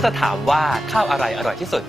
าจะถามว่าข้าวอะไรอร่อยที่สุด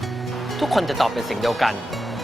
ทุกคนจะตอบเป็นเสิ่งเดียวกัน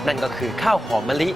นั่นก็คือข้าวหอมมะลิ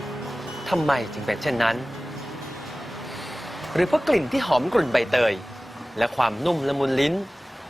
ทำไมจึงเป็นเช่นนั้น หรือเพราะกลิ่นที่หอมกลุ่นใบเตย และความนุ่มละมุนลิ้น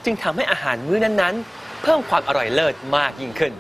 จึงทำให้อาหารมื้อนั้นๆ เพิ่มความอร่อยเลิศมากยิ่งขึ้น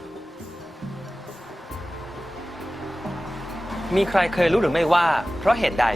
มีใครเคยรู้หรือไม่ว่า เพราะเหตุใด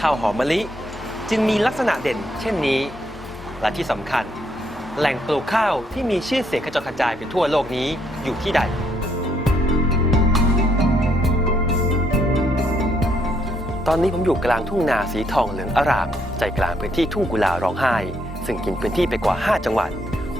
ข้าวหอมมะลิ จึงมีลักษณะเด่น เช่นนี้ และที่สำคัญ แหล่งปลูกข้าวที่มีชื่อเสียงกระจกระจายไปทั่วโลกนี้อยู่ที่ใด ตอนนี้ผมอยู่กลางทุ่งนาสีทองเหลืองอร่าม ใจกลางพื้นที่ทุ่งกุลาร้องไห้ ซึ่งกินพื้นที่ไปกว่า 5 จังหวัด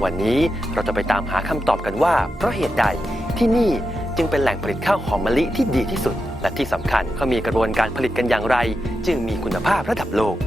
วันนี้เราจะไปตามหาคำตอบกันว่า เพราะเหตุใดที่นี่จึงเป็นแหล่งผลิตข้าวหอมมะลิที่ดีที่สุด และที่สำคัญเขามีกระบวนการผลิตกันอย่างไร จึงมีคุณภาพระดับโลก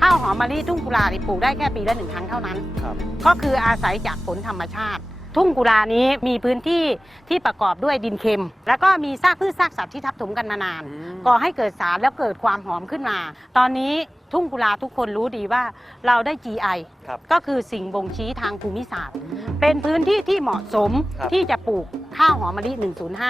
ข้าวหอมมะลิทุ่งกุลานี่ปลูกได้แค่ปีละหนึ่งครั้งเท่านั้น ครับ ก็คืออาศัยจากผลธรรมชาติ ทุ่งกุลานี้มีพื้นที่ที่ประกอบด้วยดินเค็ม แล้วก็มีซากพืชซากสัตว์ที่ทับถมกันมานานก่อให้เกิดสารแล้วเกิดความหอมขึ้นมา ตอนนี้ทุ่งกุลาทุกคนรู้ดีว่าเราได้ GI ครับ ก็คือสิ่งบ่งชี้ทางภูมิศาสตร์ เป็นพื้นที่ที่เหมาะสมครับ ที่จะปลูกข้าวหอมมะลิ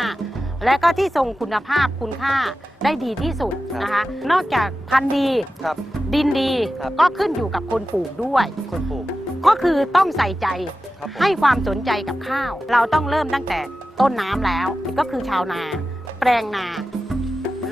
105 และก็ที่ทรงคุณภาพคุณค่าได้ดีที่สุดนะคะ นอกจากพันธุ์ดี ครับ ดินดีครับ ก็ขึ้นอยู่กับคนปลูกด้วย คนปลูก ก็คือต้องใส่ใจครับผมให้ความสนใจกับข้าว เราต้องเริ่มตั้งแต่ต้นน้ำแล้ว ก็คือชาวนา แปลงนา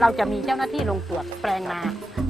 เราจะมีเจ้าหน้าที่ลงตรวจแปลงนา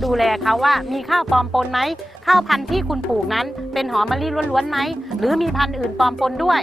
ดูแลเขาว่ามีข้าวปลอมปนไหมข้าวพันธุ์ที่คุณปลูกนั้น เป็นหอมมะลิล้วนๆไหมหรือมีพันธุ์อื่นปลอมปนด้วย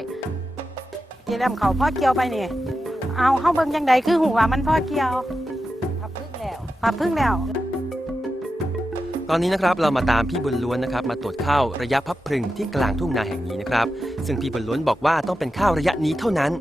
เจแรมเขาพ่อเกี่ยวไปนี่เอาเข้าเบิ่งยังใดคือหัวมันพ่อเกี่ยว พับพึ่งแล้ว พับพึ่งแล้ว ตอนนี้นะครับเรามาตามพี่บุญล้วนนะครับมาตรวจข้าวระยะพับพรึงที่กลางทุ่งนาแห่งนี้นะครับ ซึ่งพี่บุญล้วนบอกว่าต้องเป็นข้าวระยะนี้เท่านั้น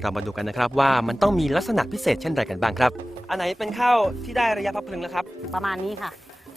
เรามาดูกันนะครับว่ามันต้องมีลักษณะพิเศษเช่นไรกันบ้างครับ อันไหนเป็นข้าวที่ได้ระยะพับพรึงแล้วครับ ประมาณนี้ค่ะ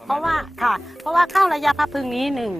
เพราะว่าค่ะ เพราะว่าข้าวระยะพับพึงนี้หนึ่ง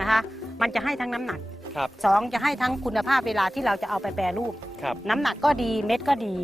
นะคะมันจะให้ทั้งน้ำหนักครับสองจะให้ทั้งคุณภาพเวลาที่เราจะเอาไปแปรรูป ครับ น้ำหนักก็ดีเม็ดก็ดี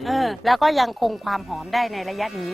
มเออแล้วก็ยังคงความหอมได้ในระยะนี้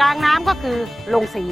กลางน้ำก็คือลงสี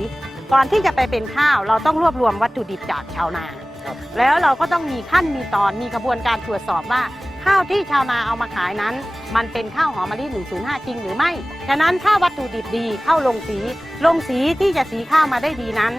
ก่อนที่จะไปเป็นข้าว เราต้องรวบรวมวัตถุดิบจากชาวนาครับแล้วเราก็ต้องมีขั้นมีตอนมีกระบวนการตรวจสอบว่า ข้าวที่ชาวนาเอามาขายนั้น มันเป็นข้าวหอมมะลิ 105 จริงหรือไม่ ฉะนั้นถ้าวัตถุดิบดีเข้าลงสีลงสีที่จะสีข้าวมาได้ดีนั้น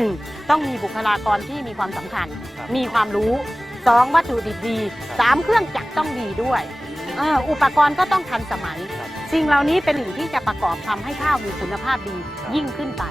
1. ต้องมีบุคลากรที่มีความสำคัญครับมีความรู้ 2. วัตถุดิบดี 3. เครื่องจักรต้องดีด้วย เอออุปกรณ์ก็ต้องทันสมัย ครับสิ่งเหล่านี้เป็นสิ่งที่จะประกอบทำให้ข้าวมีคุณภาพดีครับ ยิ่งขึ้นไป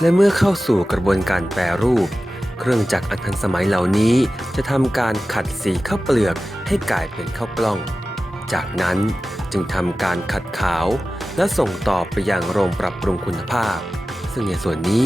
และเมื่อเข้าสู่กระบวนการแปรรูป เครื่องจักรอันทันสมัยเหล่านี้จะทำการขัดสีข้าวเปลือกให้กลายเป็นข้าวกล้อง จากนั้นจึงทำการขัดขาว และส่งต่อไปยังโรงปรับปรุงคุณภาพ ซึ่งในส่วนนี้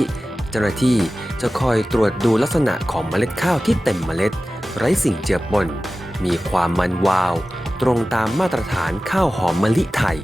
เจ้าหน้าที่จะคอยตรวจดูลักษณะของเมล็ดข้าวที่เต็มเมล็ด ไร้สิ่งเจือปน มีความมันวาว ตรงตามมาตรฐานข้าวหอมมะลิไทย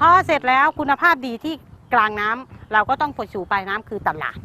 พอเสร็จแล้วคุณภาพดีที่กลางน้ำเราก็ต้องไปสู่ปลายน้ำคือตลาด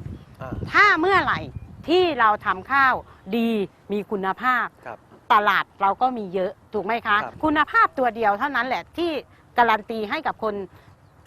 ถ้าเมื่อไหร่ที่เราทำข้าวดีมีคุณภาพ ครับ ตลาดเราก็มีเยอะถูกไหมคะ ครับ คุณภาพตัวเดียวเท่านั้นแหละที่การันตีให้กับคน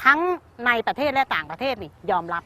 ทั้งในประเทศและต่างประเทศนี่ยอมรับ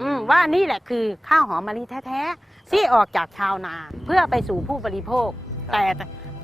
อืมว่านี่แหละคือข้าวหอมมะลิแท้ๆที่ออกจากชาวนาเพื่อไปสู่ผู้บริโภค แต่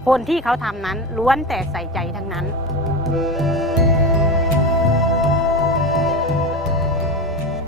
คนที่เขาทำนั้นล้วนแต่ใส่ใจทั้งนั้น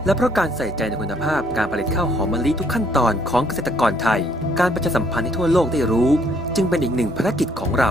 และเพราะการใส่ใจในคุณภาพการผลิตข้าวหอมมะลิทุกขั้นตอนของเกษตรกรไทย การประชาสัมพันธ์ให้ทั่วโลกได้รู้ จึงเป็นอีกหนึ่งภารกิจของเรา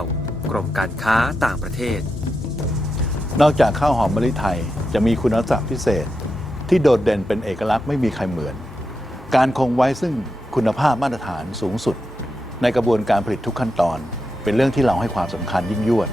กรมการค้าต่างประเทศ นอกจากข้าวหอมมะลิไทยจะมีคุณลักษณะพิเศษ ที่โดดเด่นเป็นเอกลักษณ์ไม่มีใครเหมือน การคงไว้ซึ่งคุณภาพมาตรฐานสูงสุด ในกระบวนการผลิตทุกขั้นตอน เป็นเรื่องที่เราให้ความสำคัญยิ่งยวด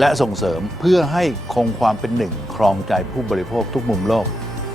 และส่งเสริมเพื่อให้คงความเป็นหนึ่งครองใจผู้บริโภคทุกมุมโลก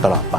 ตลอดไป